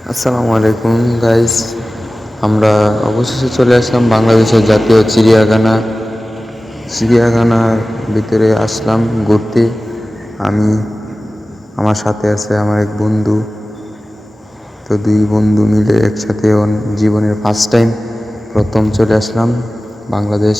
আসসালামু আলাইকুম গাইস আমরা অবশেষে চলে আসলাম বাংলাদেশের জাতীয় চিড়িয়াখানা। চিড়িয়াখানার ভিতরে আসলাম, ঘুরতে। আমি, আমার সাথে আছে আমার এক বন্ধু। তো দুই বন্ধু মিলে একসাথে জীবনের ফার্স্ট টাইম প্রথম চলে আসলাম বাংলাদেশ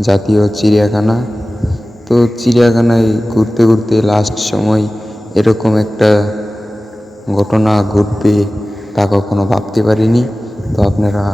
জাতীয় চিড়িয়াখানা। তো চিড়িয়াখানায় ঘুরতে ঘুরতে লাস্ট সময় এরকম একটা ঘটনা ঘটবে তা কখনো ভাবতে পারিনি। তো আপনারা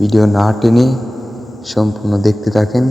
ভিডিও না টেনে সম্পূর্ণ দেখতে থাকেন।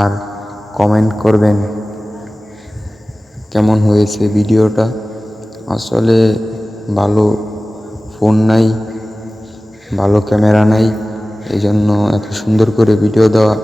আর কমেন্ট করবেন কেমন হয়েছে ভিডিওটা আসলে ভালো ফোন নাই, ভালো ক্যামেরা নাই এই জন্য এত সুন্দর করে ভিডিও দেওয়া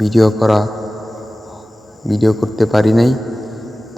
ভিডিও করা ভিডিও করতে পারি নাই।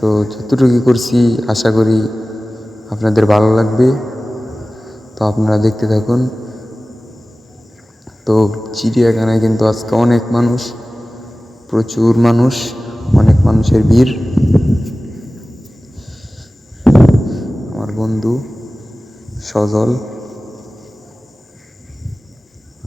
তো যতটুকু করছি আশা করি আপনাদের ভালো লাগবে। তো আপনারা দেখতে থাকুন। তো চিড়িয়াখানায় কিন্তু আজকে অনেক মানুষ, প্রচুর মানুষ, অনেক মানুষের ভিড়। আমার বন্ধু, সজল,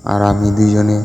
আর আমি দুইজনে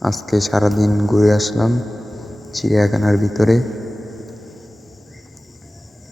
আজকে সারাদিন ঘুরে আসলাম। চিড়িয়াখানার ভিতরে।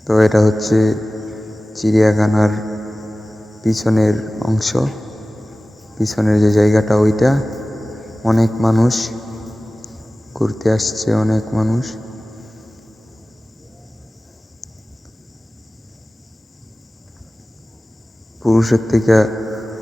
তো এটা হচ্ছে চিড়িয়াখানার পিছনের অংশ। পিছনের যে জায়গাটা, ওইটা অনেক মানুষ ঘুরতে আসছে, অনেক মানুষ। পুরুষের থেকে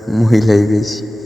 মহিলাই বেশি।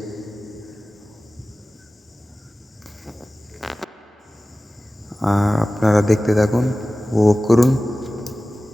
আপনারা দেখতে থাকুন, উপভোগ করুন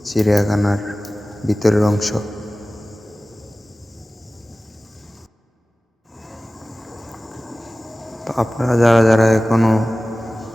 চিড়িয়াখানার ভিতরের অংশ। তো আপনারা যারা যারা এখনও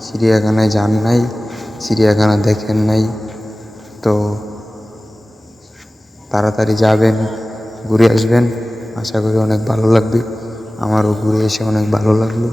চিড়িয়াখানায় যান নাই, চিড়িয়াখানা দেখেন নাই, তো তাড়াতাড়ি যাবেন, ঘুরে আসবেন। আশা করি অনেক ভালো লাগবে। আমারও ঘুরে এসে অনেক ভালো লাগল,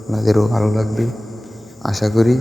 আপনাদেরও ভালো লাগবে। আশা করি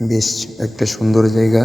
বেশ একটা সুন্দর জায়গা,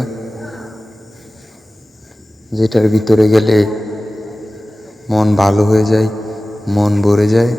যেটার ভিতরে গেলে মন ভালো হয়ে যায়, মন ভরে যায়।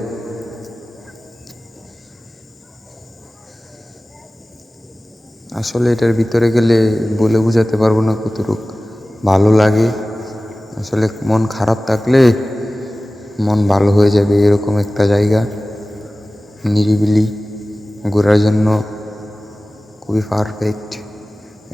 আসলে এটার ভিতরে গেলে বলে বোঝাতে পারব না কতটুক ভালো লাগে। আসলে মন খারাপ থাকলে মন ভালো হয়ে যাবে, এরকম একটা জায়গা নিরিবিলি ঘোরার জন্য। খুবই পারফেক্ট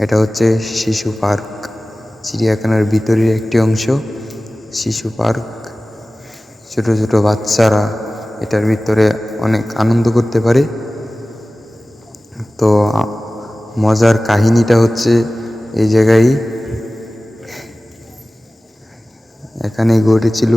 এটা হচ্ছে শিশু পার্ক চিড়িয়াখানার ভিতরের একটি অংশ, শিশু পার্ক ছোট ছোট বাচ্চারা এটার ভিতরে অনেক আনন্দ করতে পারে। তো মজার কাহিনীটা হচ্ছে এই জায়গায় এখানে ঘটেছিল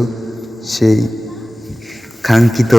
সেই কাঙ্ক্ষিত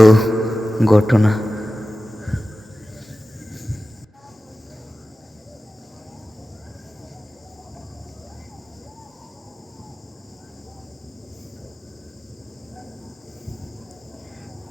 ঘটনা।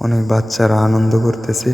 অনেক বাচ্চারা আনন্দ করতেছে।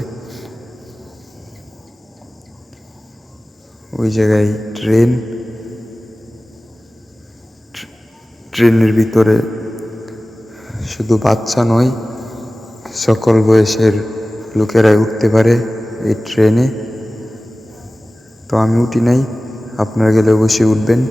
ওই জায়গায় ট্রেন ট্রেনের ভিতরে শুধু বাচ্চা নয়, সকল বয়সের লোকেরাই উঠতে পারে এই ট্রেনে। তো আমি উঠি নাই, আপনারা গেলে অবশ্যই উঠবেন।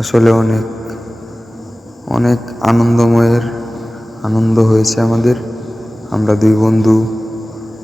আসলে অনেক অনেক আনন্দময়ের আনন্দ হয়েছে আমাদের। আমরা দুই বন্ধু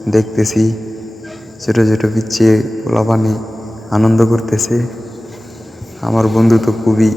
দেখতেছি, ছোটো ছোটো পিচ্ছে পোলাপানি আনন্দ করতেছে। আমার বন্ধু তো খুবই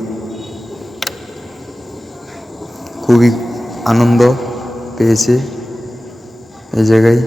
খুবই আনন্দ পেয়েছে এই জায়গায়।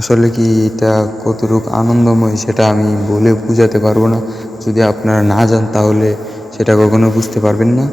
আসলে কি এটা কতটুকু আনন্দময় সেটা আমি বলে বোঝাতে পারব না। যদি আপনারা না যান তাহলে সেটা কখনো বুঝতে পারবেন না।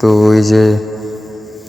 তো ওই যে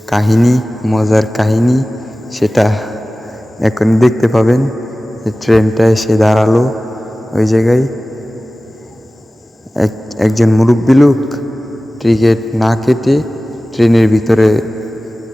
কাহিনী, মজার কাহিনী, সেটা এখন দেখতে পাবেন। যে ট্রেনটা এসে দাঁড়াল ওই জায়গায়। এক, একজন মুরব্বী লোক টিকিট না কেটে ট্রেনের ভিতরে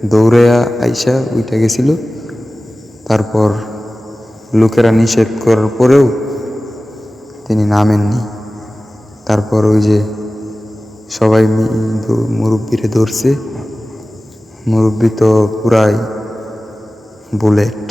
দৌড়াইয়া আইসা উইটা গেছিল। তারপর লোকেরা নিষেধ করার পরেও তিনি নামেননি। তারপর ওই যে সবাই মুরব্বীরে ধরছে। মুরব্বী তো পুরাই বুলেট।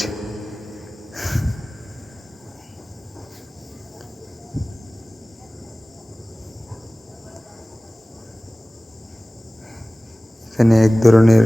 এখানে এক ধরনের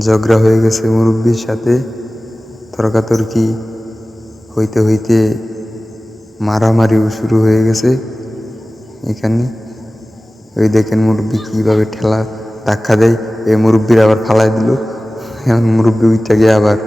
ঝগড়া হয়ে গেছে মুরব্বীর সাথে। তর্কাতর্কি হইতে হইতে মারামারিও শুরু হয়ে গেছে এখানে। ওই দেখেন মুরব্বী কীভাবে ঠেলা ধাক্কা দেয়। এই মুরব্বীর আবার ফালাই দিল। এখন মুরব্বী উইটা গিয়ে আবার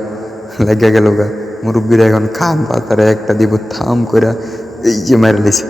লেগে গেল গা। মুরব্বীর এখন খান পাতারে একটা দিব থাম করে এই যে মেরে দিছে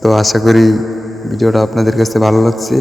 তো আশা করি ভিডিওটা আপনাদের কাছে ভালো লাগছে।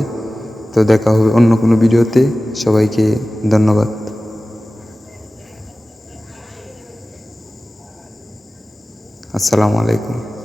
তো দেখা হবে অন্য কোনো ভিডিওতে। সবাইকে ধন্যবাদ। আসসালামু আলাইকুম।